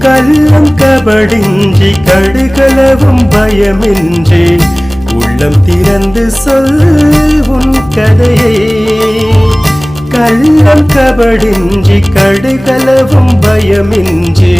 கள்ளம் கபடின்றி கடுகளவும் பயமின்றி உள்ளம் திறந்து சொல் உன் கதையே. கள்ளம் கபடின்றி கடுகளவும் பயமின்றி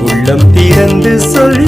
உள்ளம் திறந்து சொல்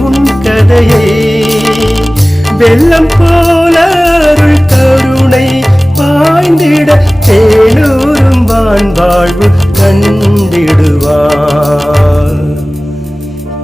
உன் கதையே. வெள்ளம் போல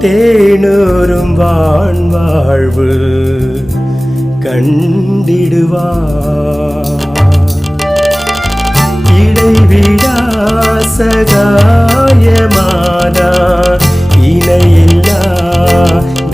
தேனூரும் வான் வாழ்வு கண்டிடுவார் இடைவிடாசகாயமானா இணையில்லா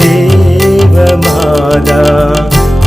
தேவமாதா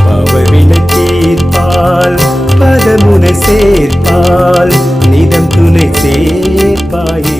பவவினை தீர்ப்பால் பதமுனை சேர்ப்பால் நிதம் துணை சேர்ப்பாயே.